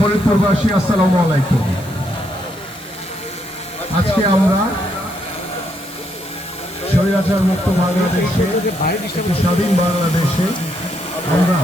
ফরিদপুরবাসী আসসালামু আলাইকুম। আজকে আমরা স্বৈরাচার মুক্ত বাংলাদেশে স্বাধীন বাংলাদেশে আমরা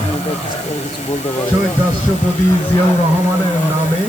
শহীদ রাষ্ট্রপতি জিয়াউর রহমানের নামে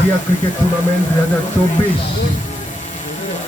জিয়া ক্রিকেট টুর্নামেন্ট দুই হাজার চব্বিশ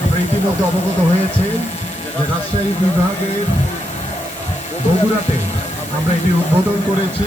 আমরা ইতিমধ্যে অবগত হয়েছে যে রাজশাহী বিভাগের বগুড়াতে আমরা এটি উদ্বোধন করেছি।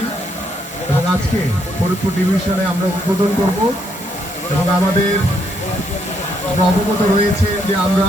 এবং আজকে ফরিদপুর ডিভিশনে আমরা উদ্বোধন করব এবং আমাদের অবগত রয়েছে যে আমরা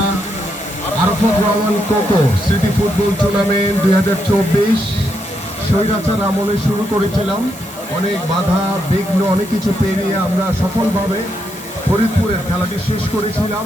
আরফত রহমান কোকো স্মৃতি ফুটবল টুর্নামেন্ট দুই হাজার চব্বিশ স্বৈরাচার আমলে শুরু করেছিলাম। অনেক বাধা, বিঘ্ন, অনেক কিছু পেরিয়ে আমরা সফলভাবে ফরিদপুরের খেলাটি শেষ করেছিলাম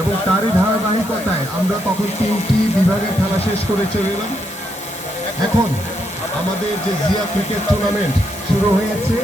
এবং তারই ধারাবাহিকতায় আমরা তখন তিনটি বিভাগের খেলা শেষ করে চলে এলাম। এখন আমাদের যে জিয়া ক্রিকেট টুর্নামেন্ট শুরু হয়েছে,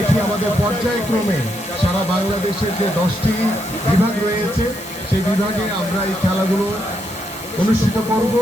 এটি আমাদের পর্যায়ক্রমে সারা বাংলাদেশের যে দশটি বিভাগ রয়েছে, সেই বিভাগে আমরা এই খেলাগুলো অনুষ্ঠিত করব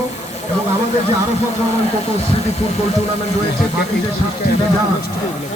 এবং আমাদের যে আরফত রহমান কত স্মৃতি ফুটবল টুর্নামেন্ট রয়েছে, বাকি যে সাতটি বিভাগ,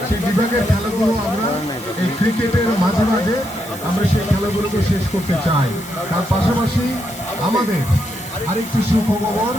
সেই বিভাগের খেলাগুলো আমরা এই ক্রিকেটের মাঝে মাঝে আমরা সেই খেলাগুলোকে শেষ করতে চাই। তার পাশাপাশি আমাদের আরেকটি সুখবর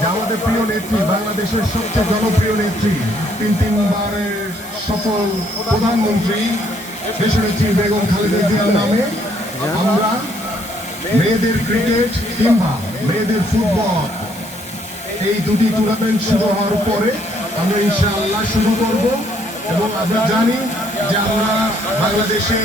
আমাদের প্রিয় নেত্রী, বাংলাদেশের সবচেয়ে জনপ্রিয় নেত্রী, তিন তিনবারের সফল প্রধানমন্ত্রী দেশনেত্রী বেগম খালেদা জিয়ার নামে আমরা মেয়েদের ক্রিকেট কিংবা মেয়েদের ফুটবল, এই দুটি টুর্নামেন্ট শুরু হওয়ার পরে আমরা ইনশাআল্লাহ শুরু করব এবং আমরা জানি যে আমরা বাংলাদেশে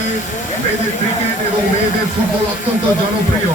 মেয়েদের ক্রিকেট এবং মেয়েদের ফুটবল অত্যন্ত জনপ্রিয়।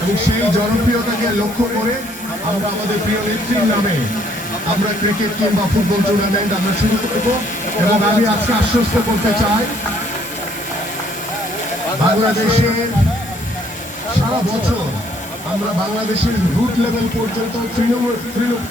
এবং সেই জনপ্রিয়তাকে লক্ষ্য করে আমরা আমাদের প্রিয় নেত্রীর নামে আমরা ক্রিকেট কিংবা ফুটবল টুর্নামেন্ট আমরা শুরু করব এবং আমি আজকে আশ্বস্ত করতে চাই বাংলাদেশে সারা বছর আমরা বাংলাদেশের রুট লেভেল পর্যন্ত, তৃণমূল, তৃণ-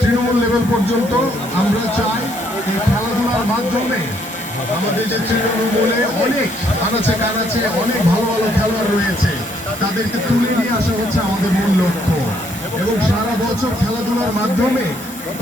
তৃণমূল লেভেল পর্যন্ত আমরা চাই এই খেলাধুলার মাধ্যমে আমাদের যে তৃণমূলে অনেক আনাচে কানাচে অনেক ভালো ভালো খেলোয়াড় রয়েছে। তাদেরকে তুলে নিয়ে আসা হচ্ছে আমাদের মূল লক্ষ্য। এবং সারা বছর খেলাধুলার মাধ্যমে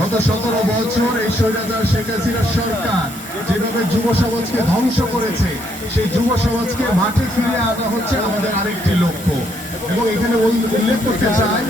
গত সতেরো বছর এই স্বৈরাচার শেখ হাসিনার সরকার যেভাবে যুব সমাজকে ধ্বংস করেছে, সেই যুব সমাজকে মাঠে ফিরিয়ে আনা হচ্ছে আমাদের আরেকটি লক্ষ্য। এবং এখানে উল্লেখ করতে চাই,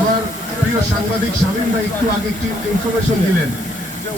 আমার প্রিয় সাংবাদিক স্বামীন ভাই একটু আগে একটি ইনফরমেশন দিলেন?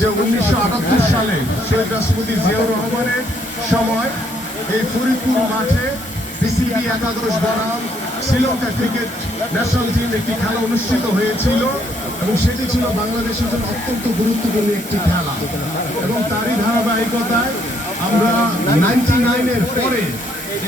যে উনিশশো আটাত্তর সালে শহীদ রাষ্ট্রপতি জিয়াউর রহমানের সময় এই ফরিদপুর মাঠে বিসিবি একাদশ বনাম শ্রীলঙ্কা ক্রিকেট ন্যাশনাল টিম একটি খেলা অনুষ্ঠিত হয়েছিল এবং সেটি ছিল বাংলাদেশের জন্য অত্যন্ত গুরুত্বপূর্ণ একটি খেলা। এবং তারই ধারাবাহিকতায় আমরা নাইনটি নাইনের পরে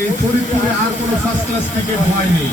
এই ফরিদপুরে আর কোনো ফার্স্ট ক্লাস ক্রিকেট হয়নি।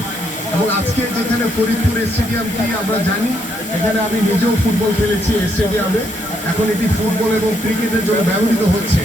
এবং আজকে যেখানে ফরিদপুর স্টেডিয়ামটি আমরা জানি, এখানে আমি নিজেও ফুটবল খেলেছি স্টেডিয়ামে এখন এটি ফুটবল এবং ক্রিকেটের জন্য ব্যবহৃত হচ্ছে।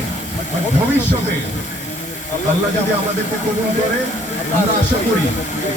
ভবিষ্যতে আল্লাহ যদি আমাদেরকে কবুল করে, আমরা আশা করি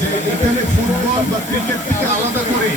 যে এখানে ফুটবল বা ক্রিকেট থেকে আলাদা করে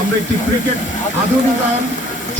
আমরা একটি ক্রিকেট আধুনিকায়ন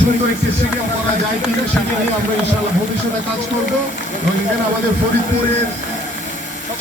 সুন্দর একটি স্টেডিয়াম করা যায় কিনা সেটি নিয়ে আমরা ইনশাআল্লাহ ভবিষ্যতে কাজ করব। এবং এখানে আমাদের ফরিদপুরের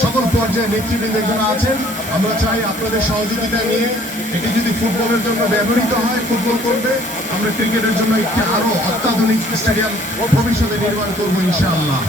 সকল পর্যায়ে নেতৃবৃন্দ যারা আছেন, আমরা চাই আপনাদের সহযোগিতা নিয়ে এটি যদি ফুটবলের জন্য ব্যবহৃত হয়, ফুটবল করবে, আমরা ক্রিকেটের জন্য একটি আরও অত্যাধুনিক স্টেডিয়াম ভবিষ্যতে নির্মাণ করব ইনশাআল্লাহ।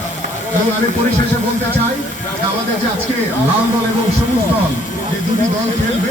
এবং আমি পরিশেষে বলতে চাই আমাদের যে আজকে লাল দল এবং সবুজ দল, যে দুটি দল খেলবে,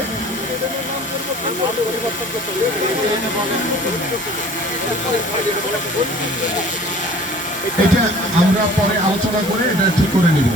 এটা আমরা পরে আলোচনা করে এটা ঠিক করে নিব।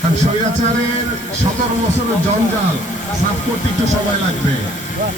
কারণ স্বৈরাচারের সতেরো বছরের জঞ্জাল সাফ করতে একটু সময় লাগবে।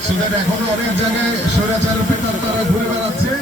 সেটা এখনও অনেক জায়গায় স্বৈরাচারের পেতার তারা ঘুরে বেড়াচ্ছে।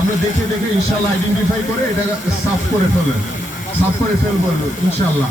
আমরা দেখে দেখে ইনশাল্লাহ আইডেন্টিফাই করে এটা সাফ করে ফেলবেন সাফ করে ফেলব ইনশাল্লাহ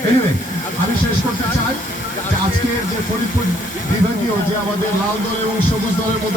এনিওয়ে আমি শেষ করতে চাই আজকের যে ফরিদপুর বিভাগীয় যে আমাদের লাল দল এবং সবুজ দলের মধ্যে